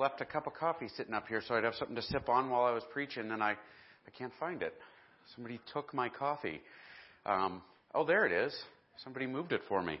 left a cup of coffee sitting up here so I'd have something to sip on while I was preaching, and I, I can't find it. Somebody took my coffee. Um, oh, there it is. Somebody moved it for me.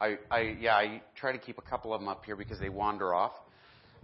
I, I, yeah, I try to keep a couple of them up here because they wander off.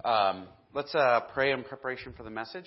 Um, let's uh, pray in preparation for the message.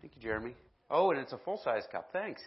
Thank you, Jeremy. Oh, and it's a full size cup. Thanks.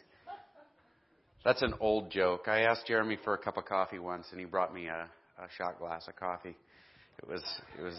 That's an old joke. I asked Jeremy for a cup of coffee once, and he brought me a, a shot glass of coffee. It was it was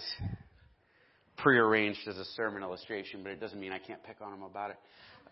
prearranged as a sermon illustration, but it doesn't mean I can't pick on him about it.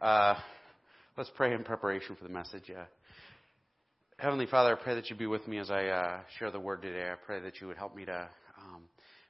Uh, let's pray in preparation for the message. Uh, Heavenly Father, I pray that you be with me as I uh, share the word today. I pray that you would help me to um,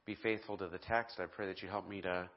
be faithful to the text. I pray that you help me to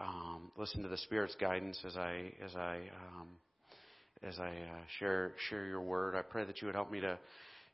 um, listen to the Spirit's guidance as I as I um, as I uh, share share your word. I pray that you would help me to,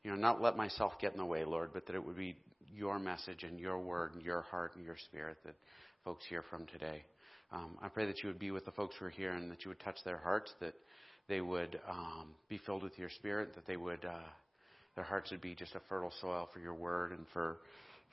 you know, not let myself get in the way, Lord, but that it would be your message and your word and your heart and your spirit that folks hear from today. Um, I pray that you would be with the folks who are here and that you would touch their hearts, that they would um, be filled with your spirit, that they would uh, their hearts would be just a fertile soil for your word and for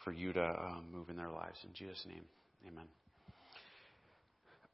for you to um, move in their lives. In Jesus' name, Amen.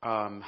Um,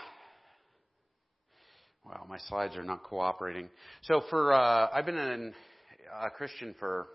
wow, my slides are not cooperating. So for uh, I've been a Christian for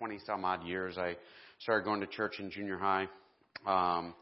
20 some odd years. I started going to church in junior high, um,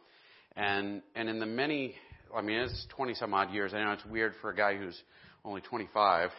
and and in the many, I mean, it's 20 some odd years. I know it's weird for a guy who's only 25.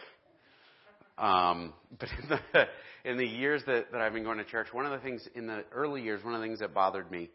Um, but in the, in the years that, that I've been going to church, one of the things in the early years, one of the things that bothered me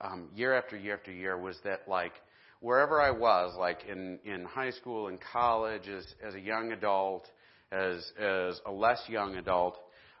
um, year after year after year was that like wherever I was, like in, in high school, in college, as, as a young adult, as, as a less young adult,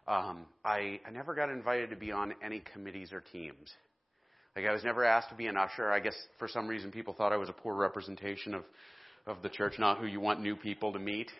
um, I, I never got invited to be on any committees or teams. Like I was never asked to be an usher. I guess for some reason people thought I was a poor representation of, of the church, not who you want new people to meet.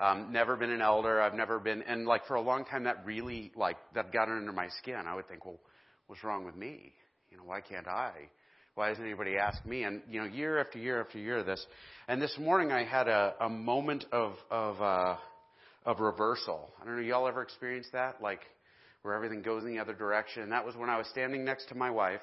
Um, never been an elder. I've never been, and like for a long time that really, like, that got under my skin. I would think, well, what's wrong with me? You know, why can't I? Why doesn't anybody ask me? And, you know, year after year after year this. And this morning I had a, a moment of, of, uh, of reversal. I don't know, y'all ever experienced that? Like, where everything goes in the other direction. And that was when I was standing next to my wife,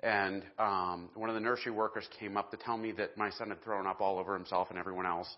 and um, one of the nursery workers came up to tell me that my son had thrown up all over himself and everyone else,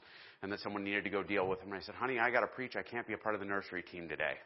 and that someone needed to go deal with him. And I said, "Honey, I got to preach. I can't be a part of the nursery team today."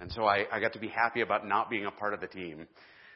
And so I, I got to be happy about not being a part of the team.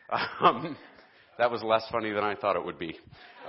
Um, that was less funny than I thought it would be.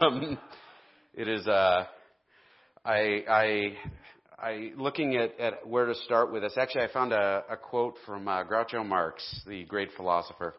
Um, it is. Uh, I, I, I, looking at, at where to start with this. Actually, I found a, a quote from uh, Groucho Marx, the great philosopher.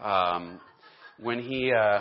Um, when he, uh,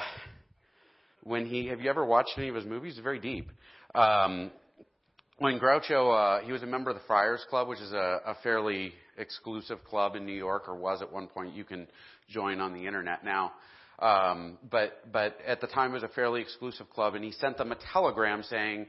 when he, have you ever watched any of his movies? It's very deep. Um, when Groucho, uh, he was a member of the Friars Club, which is a, a fairly exclusive club in New York, or was at one point. You can join on the internet now. Um, but, but at the time it was a fairly exclusive club, and he sent them a telegram saying,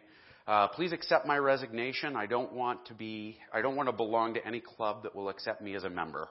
uh, please accept my resignation. I don't want to be, I don't want to belong to any club that will accept me as a member.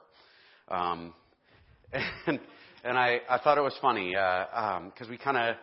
Um, and, and I, I thought it was funny, uh, um, we kind of,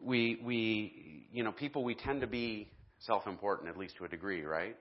we, we, you know, people, we tend to be self-important, at least to a degree, right?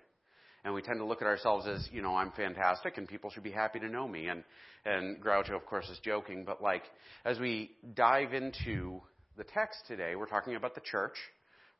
and we tend to look at ourselves as, you know, I'm fantastic and people should be happy to know me. And, and Groucho, of course, is joking, but like, as we dive into the text today, we're talking about the church,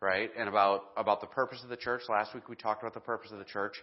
right? And about, about the purpose of the church. Last week we talked about the purpose of the church,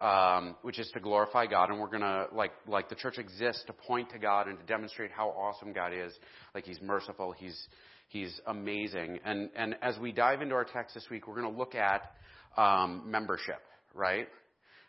um, which is to glorify God. And we're gonna, like, like the church exists to point to God and to demonstrate how awesome God is. Like He's merciful, He's, He's amazing. And, and as we dive into our text this week, we're gonna look at, um, membership, right?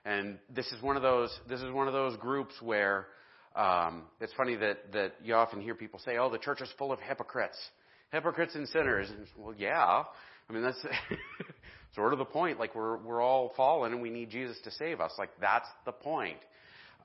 And this is one of those, this is one of those groups where, um, it's funny that, that you often hear people say, oh, the church is full of hypocrites. Hypocrites and sinners. And, well, yeah. I mean, that's sort of the point. Like, we're, we're all fallen and we need Jesus to save us. Like, that's the point.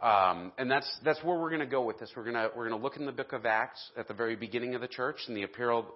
Um, and that's, that's where we're going to go with this. We're to, we're to look in the book of Acts at the very beginning of the church and the appeal,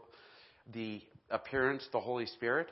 the appearance, the Holy Spirit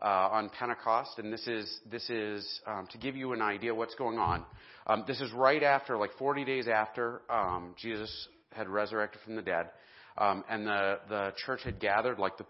uh, on Pentecost, and this is this is um, to give you an idea what's going on. Um, this is right after, like 40 days after um, Jesus had resurrected from the dead, um, and the the church had gathered, like the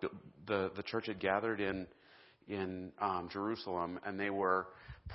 the, the church had gathered in in um, Jerusalem, and they were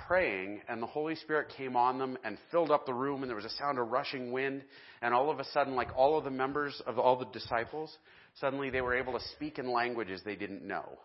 praying, and the Holy Spirit came on them and filled up the room, and there was a sound of rushing wind. And all of a sudden, like all of the members of all the disciples, suddenly they were able to speak in languages they didn't know.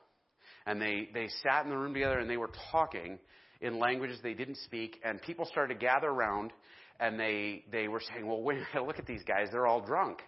And they, they sat in the room together and they were talking in languages they didn't speak, and people started to gather around, and they, they were saying, well, wait, look at these guys, they're all drunk.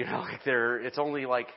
You know, like they're, it's only like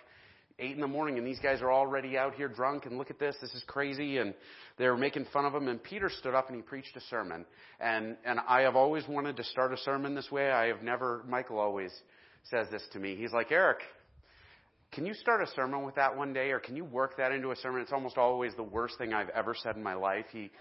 eight in the morning and these guys are already out here drunk and look at this, this is crazy and they were making fun of him and Peter stood up and he preached a sermon. And, and I have always wanted to start a sermon this way. I have never, Michael always says this to me. He's like, Eric, can you start a sermon with that one day or can you work that into a sermon? It's almost always the worst thing I've ever said in my life. He,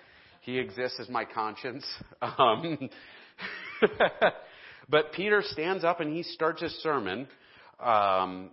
he exists as my conscience. Um, but Peter stands up and he starts his sermon. Um,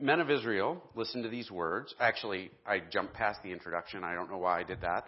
men of Israel, listen to these words. Actually, I jumped past the introduction. I don't know why I did that.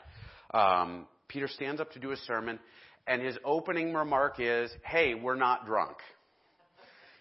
Um, Peter stands up to do a sermon, and his opening remark is, Hey, we're not drunk.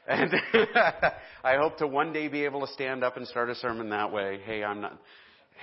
And I hope to one day be able to stand up and start a sermon that way. Hey, I'm not.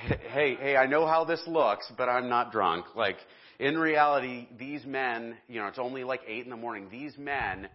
Hey, hey, I know how this looks, but I'm not drunk. Like, in reality, these men, you know, it's only like 8 in the morning. These men,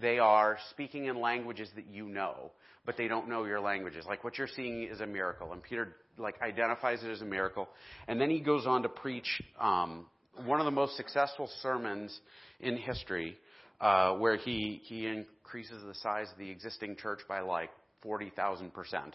they are speaking in languages that you know but they don't know your languages. Like what you're seeing is a miracle. And Peter like identifies it as a miracle. And then he goes on to preach um, one of the most successful sermons in history, uh, where he he increases the size of the existing church by like forty thousand percent.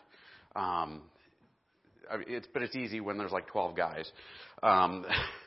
Um, it's, but it's easy when there's like 12 guys. Um,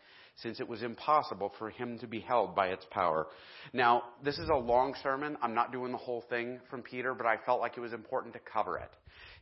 since it was impossible for him to be held by its power. Now, this is a long sermon. I'm not doing the whole thing from Peter, but I felt like it was important to cover it.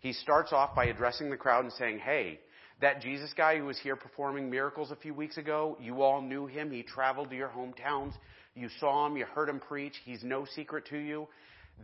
He starts off by addressing the crowd and saying, Hey, that Jesus guy who was here performing miracles a few weeks ago, you all knew him. He traveled to your hometowns. You saw him. You heard him preach. He's no secret to you.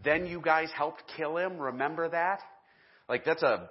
Then you guys helped kill him. Remember that? Like, that's a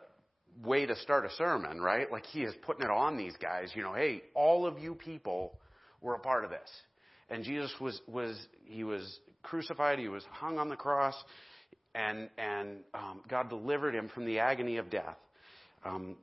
way to start a sermon, right? Like he is putting it on these guys, you know, hey, all of you people were a part of this. And Jesus was, was, he was crucified, he was hung on the cross, and, and um, God delivered him from the agony of death. Um,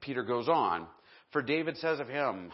Peter goes on, for David says of him,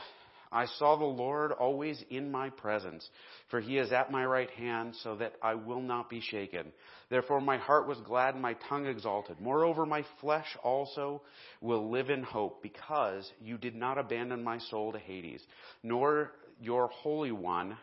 I saw the Lord always in my presence, for he is at my right hand, so that I will not be shaken. Therefore my heart was glad and my tongue exalted. Moreover, my flesh also will live in hope, because you did not abandon my soul to Hades, nor your Holy One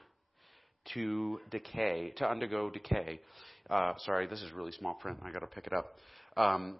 to decay, to undergo decay. Uh, sorry, this is really small print. I got to pick it up. Um,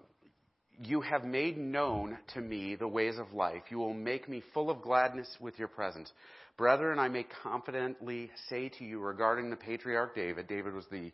you have made known to me the ways of life. You will make me full of gladness with your presence. Brethren, I may confidently say to you regarding the patriarch David, David was the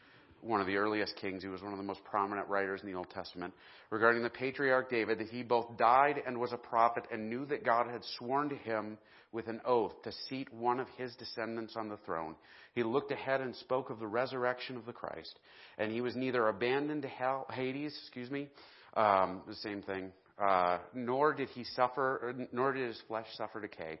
one of the earliest kings. He was one of the most prominent writers in the Old Testament. Regarding the patriarch David, that he both died and was a prophet and knew that God had sworn to him with an oath to seat one of his descendants on the throne. He looked ahead and spoke of the resurrection of the Christ. And he was neither abandoned to hell, Hades, excuse me, um, the same thing. Uh, nor did he suffer, nor did his flesh suffer decay.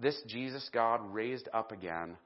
This Jesus God raised up again,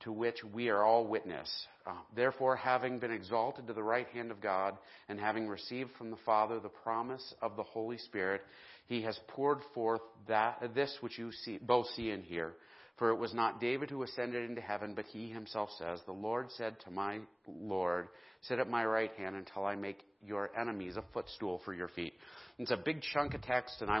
to which we are all witness. Uh, therefore, having been exalted to the right hand of God, and having received from the Father the promise of the Holy Spirit, he has poured forth that this which you see, both see and hear. For it was not David who ascended into heaven, but he himself says, The Lord said to my Lord, Sit at my right hand until I make your enemies a footstool for your feet. It's a big chunk of text, and I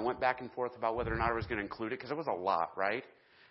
went back and forth about whether or not I was going to include it because it was a lot, right?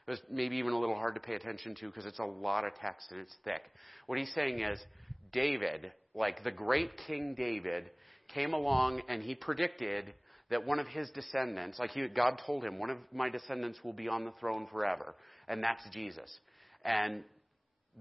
It was maybe even a little hard to pay attention to because it's a lot of text and it's thick. What he's saying is, David, like the great King David, came along and he predicted that one of his descendants, like he, God told him, one of my descendants will be on the throne forever, and that's Jesus. And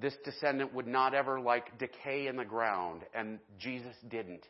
this descendant would not ever like decay in the ground, and Jesus didn't.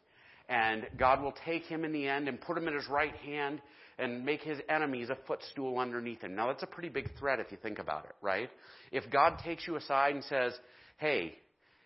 and God will take him in the end and put him in his right hand and make his enemies a footstool underneath him. Now that's a pretty big threat if you think about it, right? If God takes you aside and says, hey,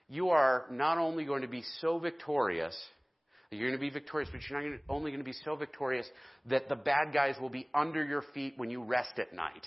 you are not only going to be so victorious, you're going to be victorious, but you're not only going to be so victorious that the bad guys will be under your feet when you rest at night.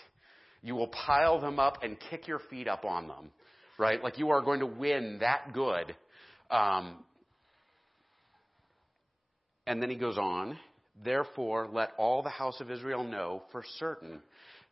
You will pile them up and kick your feet up on them, right? Like you are going to win that good. Um, and then he goes on, therefore let all the house of Israel know for certain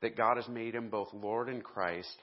that God has made him both Lord and Christ,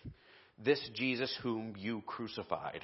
this Jesus whom you crucified.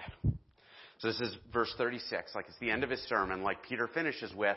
So this is verse 36, like it's the end of his sermon, like Peter finishes with,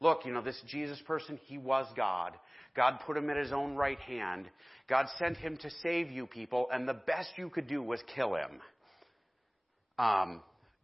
look, you know, this Jesus person, he was God. God put him at his own right hand. God sent him to save you people, and the best you could do was kill him. Um,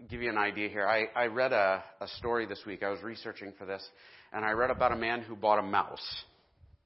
give you an idea here. I, I read a, a story this week. I was researching for this, and I read about a man who bought a mouse,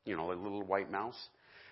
you know, a little white mouse,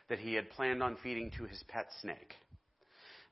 that he had planned on feeding to his pet snake.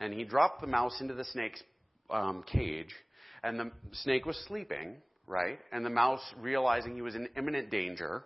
And he dropped the mouse into the snake's um, cage, and the snake was sleeping, right? And the mouse, realizing he was in imminent danger,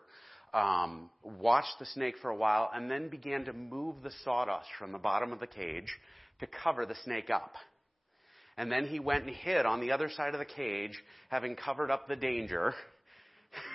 um, watched the snake for a while and then began to move the sawdust from the bottom of the cage to cover the snake up. And then he went and hid on the other side of the cage, having covered up the danger,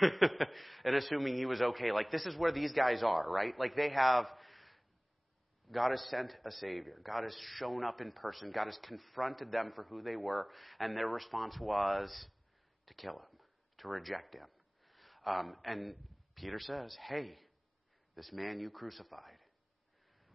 and assuming he was okay. Like, this is where these guys are, right? Like, they have God has sent a Savior. God has shown up in person. God has confronted them for who they were, and their response was to kill him, to reject him. Um, and Peter says, Hey, this man you crucified,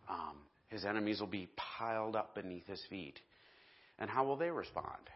um, his enemies will be piled up beneath his feet. And how will they respond?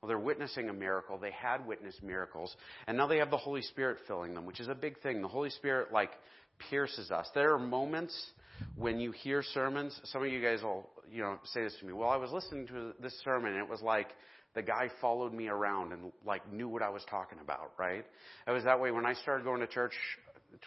Well, they're witnessing a miracle. They had witnessed miracles. And now they have the Holy Spirit filling them, which is a big thing. The Holy Spirit, like, pierces us. There are moments when you hear sermons, some of you guys will, you know, say this to me. Well, I was listening to this sermon and it was like the guy followed me around and like knew what I was talking about, right? It was that way when I started going to church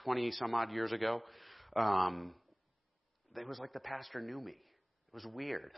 20 some odd years ago. Um, it was like the pastor knew me. It was weird.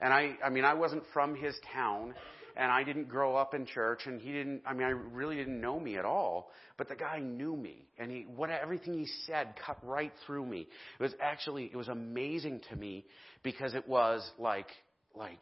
And I, I mean, I wasn't from his town and I didn't grow up in church, and he didn't. I mean, I really didn't know me at all. But the guy knew me, and he what everything he said cut right through me. It was actually it was amazing to me because it was like like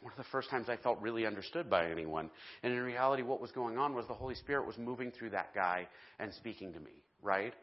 one of the first times I felt really understood by anyone. And in reality, what was going on was the Holy Spirit was moving through that guy and speaking to me, right?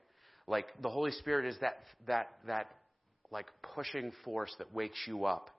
Like the Holy Spirit is that that that like pushing force that wakes you up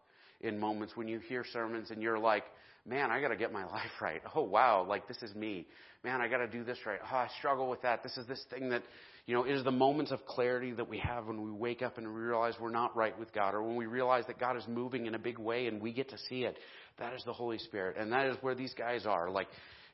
in moments when you hear sermons and you're like, man, I got to get my life right. Oh, wow, like this is me. Man, I got to do this right. Oh, I struggle with that. This is this thing that, you know, is the moments of clarity that we have when we wake up and we realize we're not right with God or when we realize that God is moving in a big way and we get to see it. That is the Holy Spirit. And that is where these guys are. Like,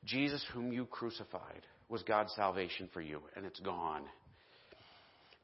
Jesus, whom you crucified, was God's salvation for you, and it's gone.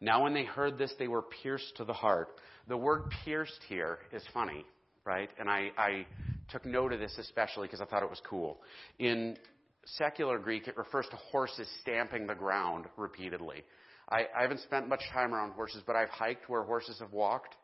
Now, when they heard this, they were pierced to the heart. The word pierced here is funny, right? And I, I took note of this especially because I thought it was cool. In secular Greek, it refers to horses stamping the ground repeatedly. I, I haven't spent much time around horses, but I've hiked where horses have walked.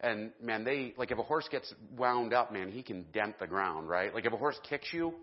And man, they, like if a horse gets wound up, man, he can dent the ground, right? Like if a horse kicks you,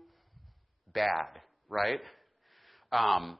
bad, right? Um,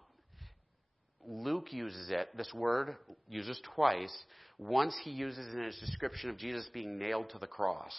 Luke uses it, this word uses twice. Once he uses it in his description of Jesus being nailed to the cross.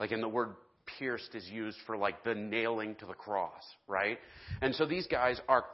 Like in the word pierced is used for like the nailing to the cross, right? And so these guys are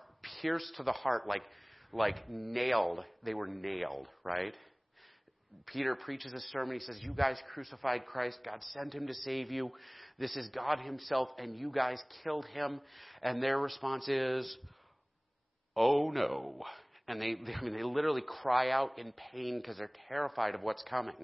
pierced to the heart, like, like nailed. They were nailed, right? Peter preaches a sermon. He says, You guys crucified Christ. God sent him to save you. This is God himself, and you guys killed him. And their response is, Oh no. And they, they I mean, they literally cry out in pain because they're terrified of what's coming.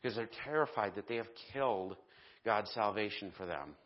Because they're terrified that they have killed God's salvation for them.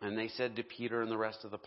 And they said to Peter and the rest of the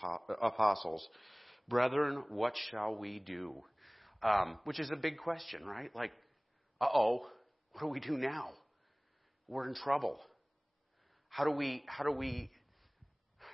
apostles, Brethren, what shall we do? Um, which is a big question, right? Like, uh oh, what do we do now? We're in trouble. How do we, how do we,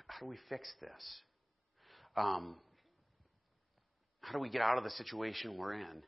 how do we fix this? Um, how do we get out of the situation we're in?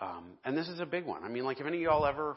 Um, and this is a big one. I mean, like, have any of y'all ever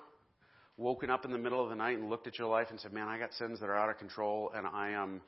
woken up in the middle of the night and looked at your life and said, "Man, I got sins that are out of control, and I am,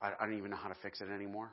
I, I don't even know how to fix it anymore."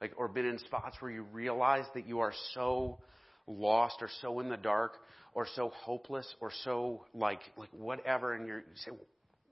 like, or been in spots where you realize that you are so lost or so in the dark or so hopeless or so like, like whatever, and you say,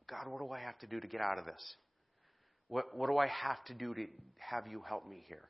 God, what do I have to do to get out of this? What, what do I have to do to have you help me here?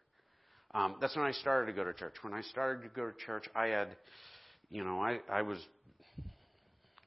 Um, that's when I started to go to church. When I started to go to church, I had, you know, I, I was,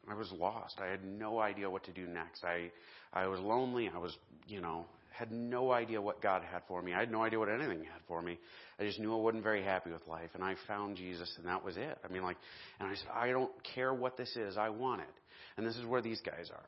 I was lost. I had no idea what to do next. I, I was lonely. I was, you know, had no idea what God had for me. I had no idea what anything had for me. I just knew I wasn't very happy with life, and I found Jesus, and that was it. I mean, like, and I said, I don't care what this is. I want it. And this is where these guys are.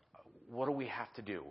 What do we have to do?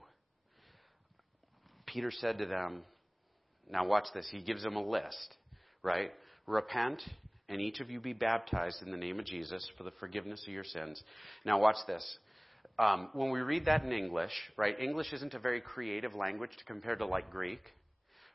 Peter said to them, now watch this. He gives them a list, right? Repent and each of you be baptized in the name of Jesus for the forgiveness of your sins. Now watch this. Um, when we read that in English, right? English isn't a very creative language compared to like Greek,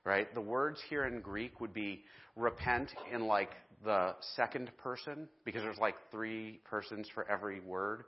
right? The words here in Greek would be repent in like the second person because there's like three persons for every word.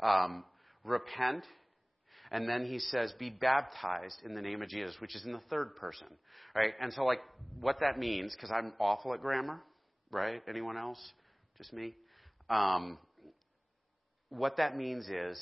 Um, repent and then he says, be baptized in the name of Jesus, which is in the third person, right? And so, like, what that means, because I'm awful at grammar, right? Anyone else? Just me? Um, what that means is,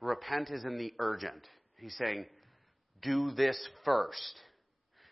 repent is in the urgent. He's saying, do this first,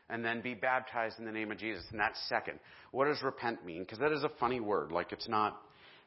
and then be baptized in the name of Jesus, and that's second. What does repent mean? Because that is a funny word. Like, it's not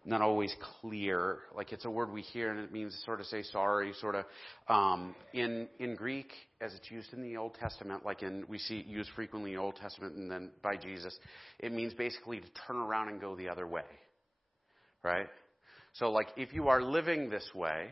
not always clear. Like it's a word we hear and it means sort of say sorry, sort of. Um, in in Greek, as it's used in the Old Testament, like in we see it used frequently in the Old Testament and then by Jesus, it means basically to turn around and go the other way, right? So like if you are living this way,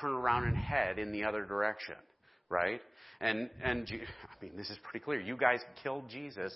turn around and head in the other direction, right? And and I mean this is pretty clear. You guys killed Jesus.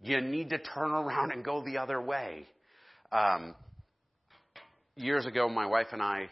You need to turn around and go the other way. Um, years ago, my wife and I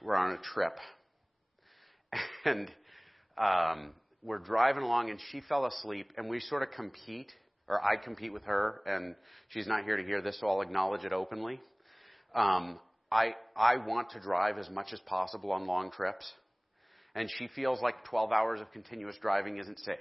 were on a trip, and um, we're driving along, and she fell asleep, and we sort of compete, or I compete with her, and she's not here to hear this, so I'll acknowledge it openly. Um, I I want to drive as much as possible on long trips, and she feels like 12 hours of continuous driving isn't safe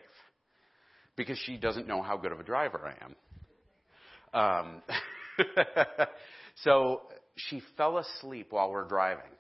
because she doesn't know how good of a driver I am. Um, so she fell asleep while we're driving.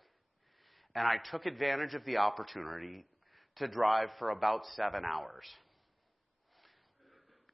And I took advantage of the opportunity to drive for about seven hours.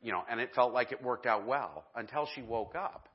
You know, and it felt like it worked out well until she woke up.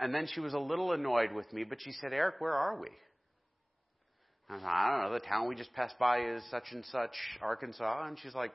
And then she was a little annoyed with me, but she said, Eric, where are we? I said, I don't know, the town we just passed by is such and such, Arkansas. And she's like,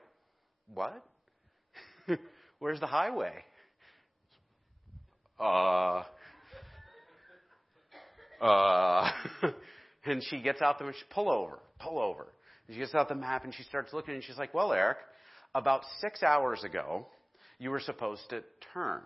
what? Where's the highway? Uh, uh, and she gets out the, she, pull over, pull over. And she gets out the map and she starts looking and she's like, well, Eric, about six hours ago, you were supposed to turn.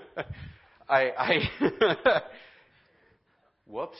I, I whoops.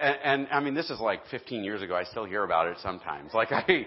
And, and, I mean, this is like 15 years ago. I still hear about it sometimes. Like I,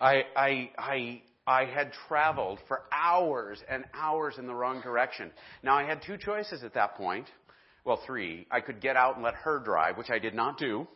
I, I, I I had traveled for hours and hours in the wrong direction. Now I had two choices at that point. Well, three. I could get out and let her drive, which I did not do.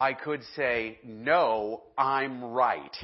I could say, no, I'm right.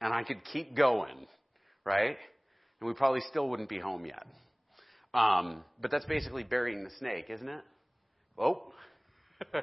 And I could keep going, right? And we probably still wouldn't be home yet. Um, but that's basically burying the snake, isn't it? Oh.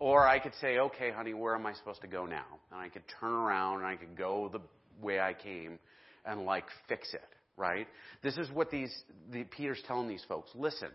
Or I could say, okay, honey, where am I supposed to go now? And I could turn around and I could go the way I came and like fix it, right? This is what these, the, Peter's telling these folks. Listen,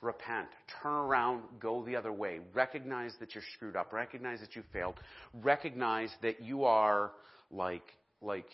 repent, turn around, go the other way. Recognize that you're screwed up. Recognize that you failed. Recognize that you are like, like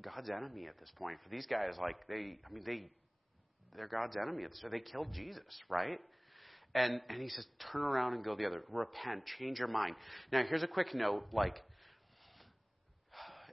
God's enemy at this point. For these guys, like they, I mean, they, they're God's enemy. So they killed Jesus, right? And, and he says, turn around and go the other. Repent. Change your mind. Now, here's a quick note. Like,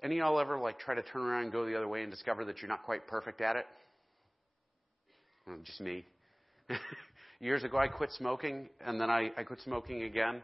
any of y'all ever like try to turn around and go the other way and discover that you're not quite perfect at it? Well, just me. Years ago, I quit smoking, and then I, I quit smoking again.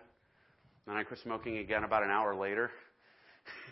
Then I quit smoking again about an hour later.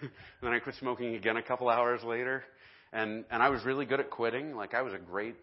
then I quit smoking again a couple hours later. And, and I was really good at quitting. Like, I was a great,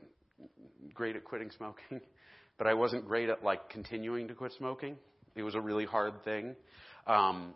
great at quitting smoking but I wasn't great at like continuing to quit smoking. It was a really hard thing. Um,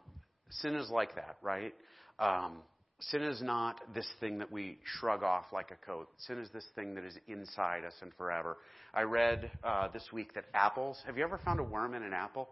sin is like that, right? Um, sin is not this thing that we shrug off like a coat. Sin is this thing that is inside us and forever. I read uh, this week that apples. Have you ever found a worm in an apple?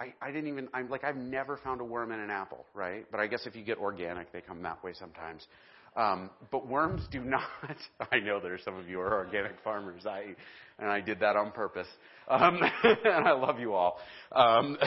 I, I didn't even. I'm like I've never found a worm in an apple, right? But I guess if you get organic, they come that way sometimes. Um, but worms do not. I know there are some of you are organic farmers. I and I did that on purpose. Um, and I love you all. Um,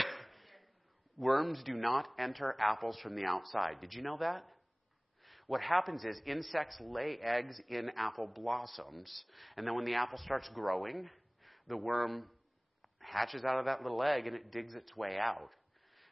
worms do not enter apples from the outside. Did you know that? What happens is insects lay eggs in apple blossoms, and then when the apple starts growing, the worm hatches out of that little egg and it digs its way out.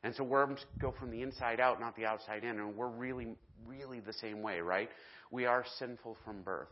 And so worms go from the inside out, not the outside in. And we're really, really the same way, right? We are sinful from birth.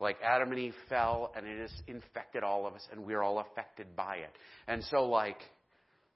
Like Adam and Eve fell and it has infected all of us and we're all affected by it. And so like,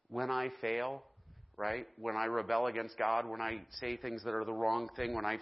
when I fail, right? When I rebel against God, when I say things that are the wrong thing, when I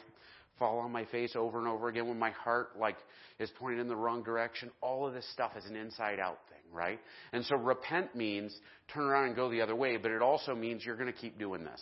fall on my face over and over again, when my heart like is pointed in the wrong direction, all of this stuff is an inside out thing right? And so repent means turn around and go the other way, but it also means you're going to keep doing this,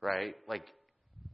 right? Like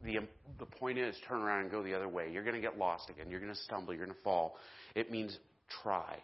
the the point is turn around and go the other way. You're going to get lost again. You're going to stumble. You're going to fall. It means try.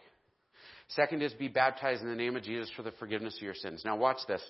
Second is be baptized in the name of Jesus for the forgiveness of your sins. Now watch this.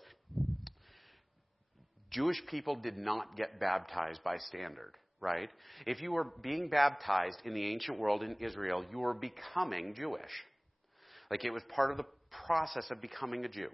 Jewish people did not get baptized by standard, right? If you were being baptized in the ancient world in Israel, you were becoming Jewish. Like it was part of the process of becoming a Jew.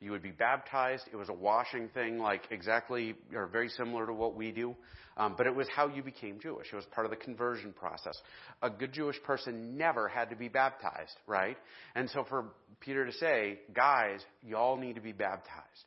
You would be baptized. It was a washing thing, like exactly or very similar to what we do. Um, but it was how you became Jewish. It was part of the conversion process. A good Jewish person never had to be baptized, right? And so for Peter to say, guys, y'all need to be baptized.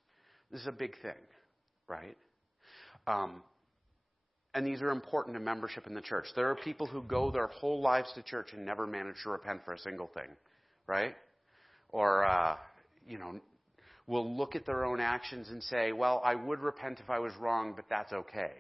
This is a big thing, right? Um, and these are important to membership in the church. There are people who go their whole lives to church and never manage to repent for a single thing right? Or, uh, you know, will look at their own actions and say, well, I would repent if I was wrong, but that's okay.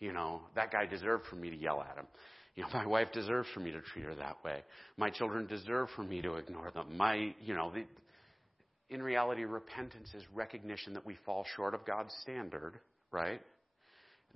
You know, that guy deserved for me to yell at him. You know, my wife deserves for me to treat her that way. My children deserve for me to ignore them. My, you know, the, in reality, repentance is recognition that we fall short of God's standard, right?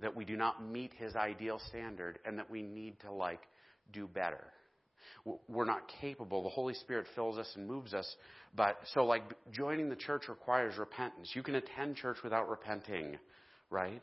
That we do not meet His ideal standard and that we need to, like, do better we're not capable. The Holy Spirit fills us and moves us. But so, like, joining the church requires repentance. You can attend church without repenting, right?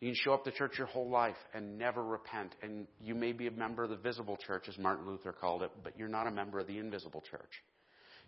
You can show up to church your whole life and never repent. And you may be a member of the visible church, as Martin Luther called it, but you're not a member of the invisible church.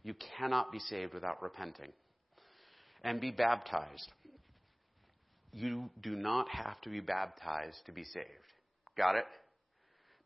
You cannot be saved without repenting. And be baptized. You do not have to be baptized to be saved. Got it?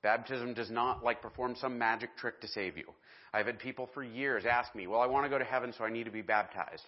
Baptism does not like perform some magic trick to save you. I've had people for years ask me, well, I want to go to heaven, so I need to be baptized.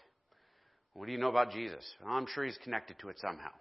What do you know about Jesus? Well, I'm sure he's connected to it somehow.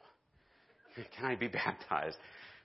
Can I be baptized?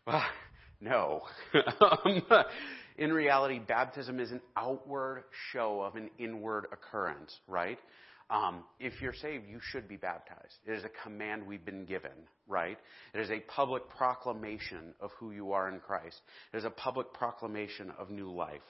Well, no. In reality, baptism is an outward show of an inward occurrence, right? Um, if you're saved, you should be baptized. It is a command we've been given, right? It is a public proclamation of who you are in Christ. It is a public proclamation of new life.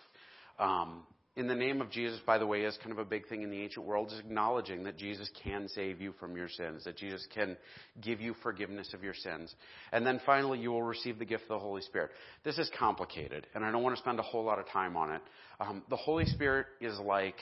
Um, in the name of Jesus, by the way, is kind of a big thing in the ancient world, is acknowledging that Jesus can save you from your sins, that Jesus can give you forgiveness of your sins. And then finally, you will receive the gift of the Holy Spirit. This is complicated, and I don't want to spend a whole lot of time on it. Um, the Holy Spirit is like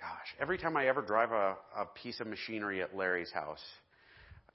Gosh, every time I ever drive a, a piece of machinery at Larry's house,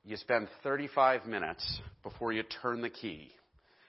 you spend 35 minutes before you turn the key.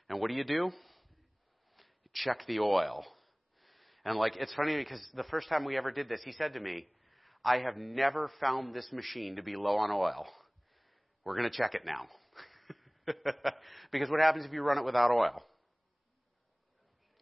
And what do you do? You check the oil. And like, it's funny because the first time we ever did this, he said to me, I have never found this machine to be low on oil. We're going to check it now. because what happens if you run it without oil?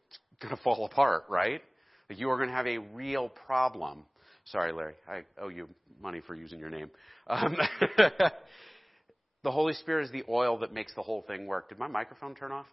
It's going to fall apart, right? You are going to have a real problem Sorry, Larry. I owe you money for using your name. Um, the Holy Spirit is the oil that makes the whole thing work. Did my microphone turn off?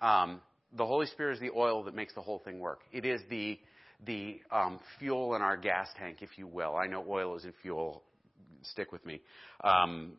Um, the Holy Spirit is the oil that makes the whole thing work. It is the the um, fuel in our gas tank, if you will. I know oil isn't fuel. Stick with me. Um,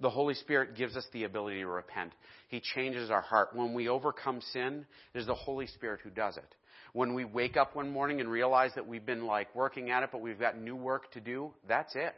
the Holy Spirit gives us the ability to repent. He changes our heart. When we overcome sin, it is the Holy Spirit who does it when we wake up one morning and realize that we've been like working at it, but we've got new work to do, that's it.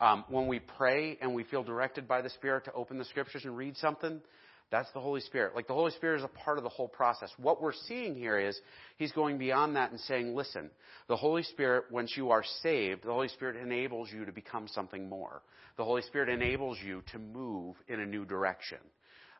Um, when we pray and we feel directed by the Spirit to open the scriptures and read something, that's the Holy Spirit. Like the Holy Spirit is a part of the whole process. What we're seeing here is He's going beyond that and saying, listen, the Holy Spirit, once you are saved, the Holy Spirit enables you to become something more. The Holy Spirit enables you to move in a new direction.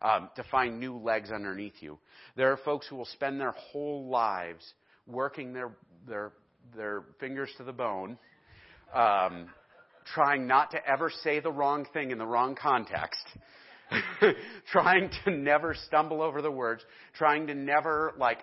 Um, to find new legs underneath you. There are folks who will spend their whole lives working their their their fingers to the bone, um, trying not to ever say the wrong thing in the wrong context, trying to never stumble over the words, trying to never like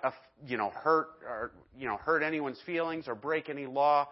you know hurt or you know hurt anyone's feelings or break any law.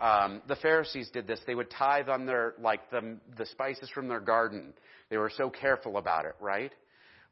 Um, the Pharisees did this. They would tithe on their like the the spices from their garden. They were so careful about it, right?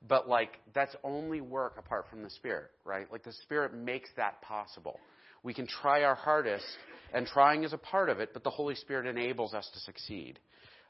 But like that's only work apart from the Spirit, right? Like the Spirit makes that possible. We can try our hardest, and trying is a part of it, but the Holy Spirit enables us to succeed.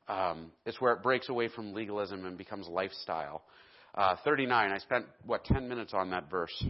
Um, it's where it breaks away from legalism and becomes lifestyle. Uh, 39, I spent, what, 10 minutes on that verse.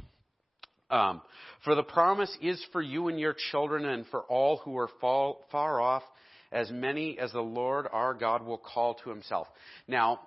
Um, for the promise is for you and your children and for all who are fall, far off, as many as the Lord our God will call to himself. Now,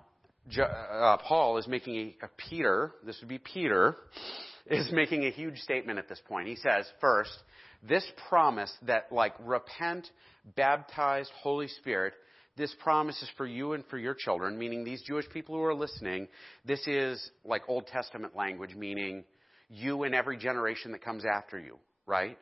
uh, Paul is making a, a Peter, this would be Peter, is making a huge statement at this point. He says, first, this promise that like repent, baptized, Holy Spirit, this promise is for you and for your children, meaning these Jewish people who are listening, this is like Old Testament language, meaning you and every generation that comes after you, right?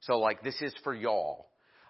So like this is for y'all.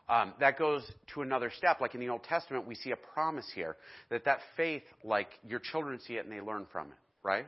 Um, that goes to another step. Like in the Old Testament, we see a promise here that that faith, like your children see it and they learn from it, right?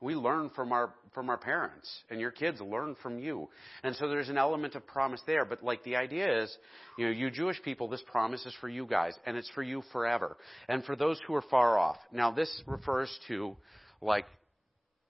We learn from our from our parents, and your kids learn from you. And so there's an element of promise there. But like the idea is, you know, you Jewish people, this promise is for you guys, and it's for you forever. And for those who are far off. Now this refers to like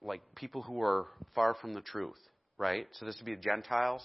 like people who are far from the truth, right? So this would be the Gentiles.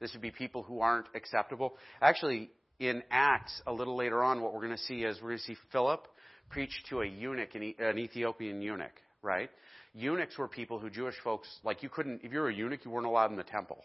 This would be people who aren't acceptable. Actually, in Acts, a little later on, what we're going to see is we're going to see Philip preach to a eunuch, an Ethiopian eunuch, right? Eunuchs were people who Jewish folks, like you couldn't, if you were a eunuch, you weren't allowed in the temple.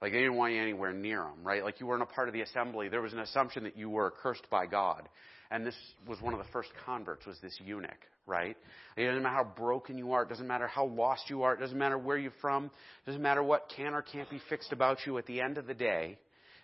Like they didn't want you anywhere near them, right? Like you weren't a part of the assembly. There was an assumption that you were cursed by God. And this was one of the first converts was this eunuch, right? It doesn't matter how broken you are. It doesn't matter how lost you are. It doesn't matter where you're from. It doesn't matter what can or can't be fixed about you. At the end of the day,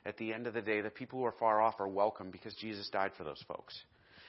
at the end of the day, the people who are far off are welcome because Jesus died for those folks.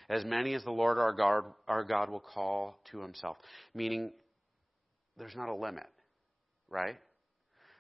As many as the Lord our God, our God will call to himself. Meaning, there's not a limit, right?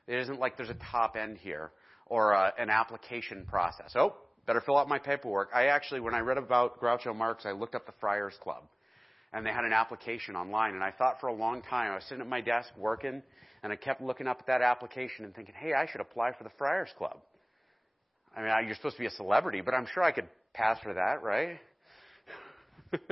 It isn't like there's a top end here or a, uh, an application process. Oh, better fill out my paperwork. I actually, when I read about Groucho Marx, I looked up the Friars Club and they had an application online. And I thought for a long time, I was sitting at my desk working, and I kept looking up at that application and thinking, hey, I should apply for the Friars Club. I mean, you're supposed to be a celebrity, but I'm sure I could pass for that, right?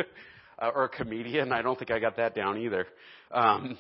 uh, or a comedian. I don't think I got that down either. Um,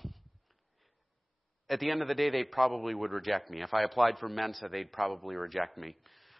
at the end of the day, they probably would reject me. If I applied for Mensa, they'd probably reject me.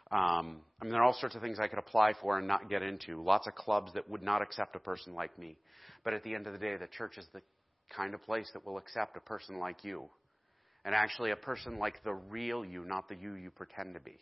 Um, I mean, there are all sorts of things I could apply for and not get into. Lots of clubs that would not accept a person like me. But at the end of the day, the church is the kind of place that will accept a person like you. And actually, a person like the real you, not the you you pretend to be.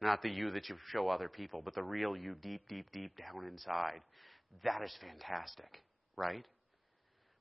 Not the you that you show other people, but the real you deep, deep, deep down inside. That is fantastic, right?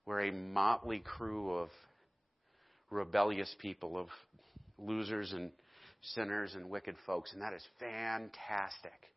We're a motley crew of rebellious people, of losers and sinners and wicked folks, and that is fantastic.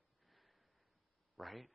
Right?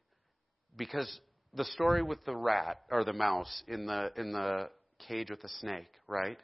Because the story with the rat or the mouse in the in the cage with the snake, right?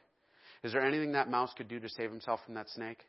Is there anything that mouse could do to save himself from that snake?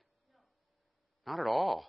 Not at all.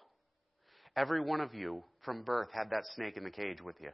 Every one of you from birth had that snake in the cage with you.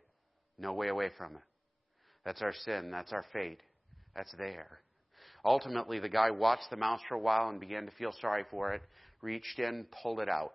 No way away from it. That's our sin. That's our fate. That's there. Ultimately, the guy watched the mouse for a while and began to feel sorry for it, reached in, pulled it out,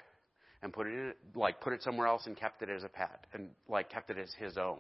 and put it in, like put it somewhere else and kept it as a pet and like kept it as his own,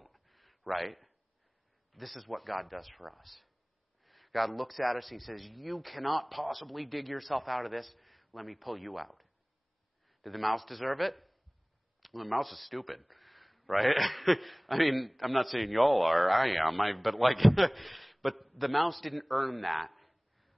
right? This is what God does for us. God looks at us and he says, "You cannot possibly dig yourself out of this. Let me pull you out." Did the mouse deserve it? Well, the mouse is stupid, right? I mean, I'm not saying y'all are. I am. I, but like, but the mouse didn't earn that.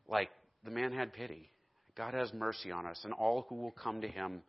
Like the man had pity. God has mercy on us, and all who will come to him,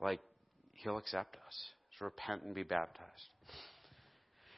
like, he'll accept us. So repent and be baptized.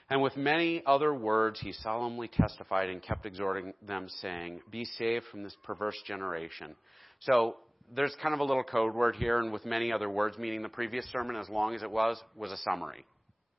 And with many other words, he solemnly testified and kept exhorting them, saying, Be saved from this perverse generation. So there's kind of a little code word here, and with many other words, meaning the previous sermon, as long as it was, was a summary.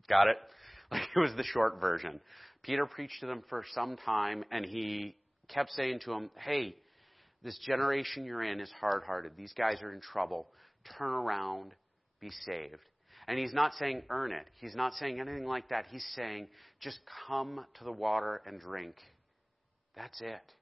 Got it? Like it was the short version. Peter preached to them for some time, and he kept saying to them, Hey, this generation you're in is hard hearted. These guys are in trouble. Turn around, be saved. And he's not saying earn it. He's not saying anything like that. He's saying just come to the water and drink. That's it.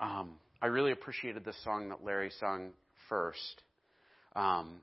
Um, I really appreciated the song that Larry sung first, um,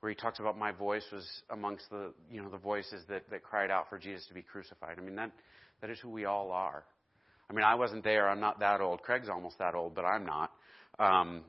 where he talks about my voice was amongst the you know the voices that, that cried out for Jesus to be crucified. I mean that that is who we all are. I mean I wasn't there. I'm not that old. Craig's almost that old, but I'm not. Um,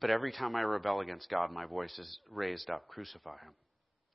but every time I rebel against God, my voice is raised up, crucify him.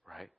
Right?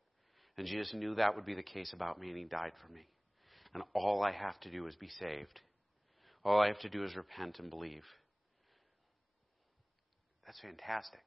And Jesus knew that would be the case about me, and he died for me. And all I have to do is be saved. All I have to do is repent and believe. That's fantastic.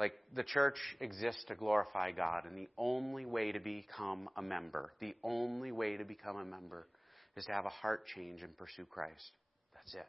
Like, the church exists to glorify God, and the only way to become a member, the only way to become a member is to have a heart change and pursue Christ. That's it.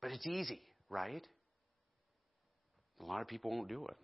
But it's easy right? A lot of people won't do it.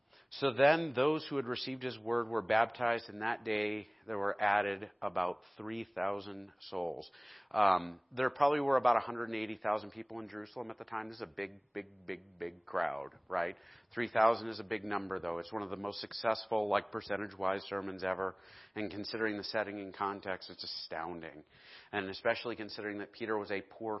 So then those who had received his word were baptized, and that day there were added about 3,000 souls. Um, there probably were about 180,000 people in Jerusalem at the time. This is a big, big, big, big crowd, right? 3,000 is a big number, though. It's one of the most successful, like percentage-wise sermons ever. And considering the setting and context, it's astounding. And especially considering that Peter was a poor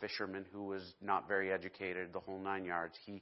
fisherman who was not very educated, the whole nine yards. He,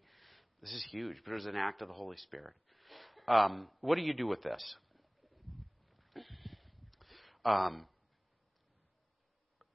this is huge, but it was an act of the Holy Spirit. Um, what do you do with this? Um,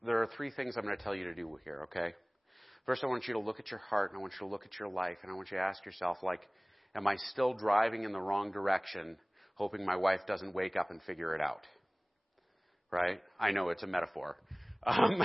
there are three things I'm going to tell you to do here, okay? First, I want you to look at your heart and I want you to look at your life and I want you to ask yourself, like, am I still driving in the wrong direction, hoping my wife doesn't wake up and figure it out? Right? I know it's a metaphor. Um,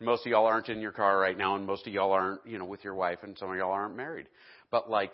most of y'all aren't in your car right now and most of y'all aren't, you know, with your wife and some of y'all aren't married. But like,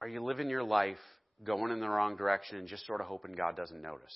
are you living your life going in the wrong direction and just sort of hoping God doesn't notice.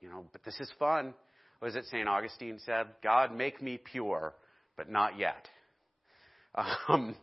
You know, but this is fun. Was it St. Augustine said? God, make me pure, but not yet. Um,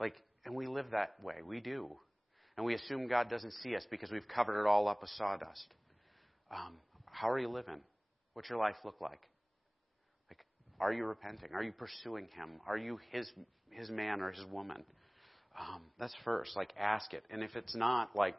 like, and we live that way. We do. And we assume God doesn't see us because we've covered it all up with sawdust. Um, how are you living? What's your life look like? Like, are you repenting? Are you pursuing Him? Are you His His man or His woman? Um, that's first. Like, ask it. And if it's not, like,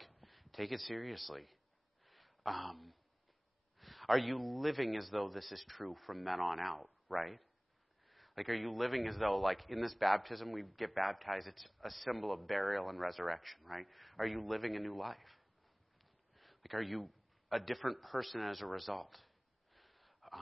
take it seriously. Um, are you living as though this is true from then on out, right? Like, are you living as though, like, in this baptism, we get baptized, it's a symbol of burial and resurrection, right? Are you living a new life? Like, are you a different person as a result? Um,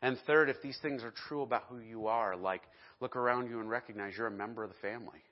and third, if these things are true about who you are, like, look around you and recognize you're a member of the family.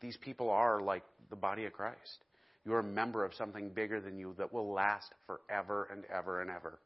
These people are like the body of Christ. You're a member of something bigger than you that will last forever and ever and ever.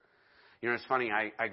You know, it's funny. I, I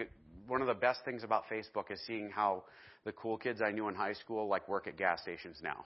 one of the best things about Facebook is seeing how the cool kids I knew in high school like work at gas stations now,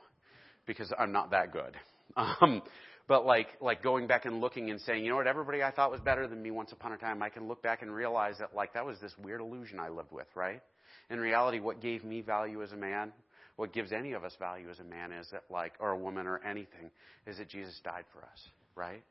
because I'm not that good. Um, but like like going back and looking and saying, you know what, everybody I thought was better than me once upon a time, I can look back and realize that like that was this weird illusion I lived with, right? In reality, what gave me value as a man what gives any of us value as a man is that like or a woman or anything is that Jesus died for us, right?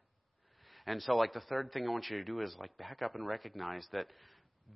And so like the third thing I want you to do is like back up and recognize that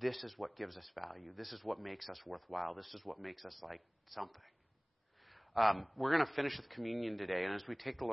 this is what gives us value. This is what makes us worthwhile. This is what makes us like something. Um, we're going to finish with communion today, and as we take the